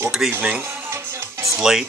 Well, good evening. It's late.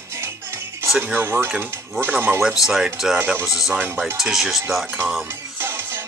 Sitting here working, working on my website uh, that was designed by Tizish.com.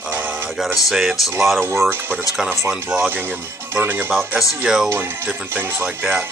Uh, I gotta say, it's a lot of work, but it's kind of fun blogging and learning about SEO and different things like that.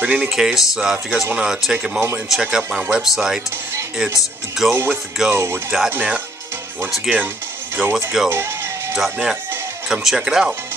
But in any case, uh, if you guys want to take a moment and check out my website, it's gowithgo.net. Once again, gowithgo.net. Come check it out.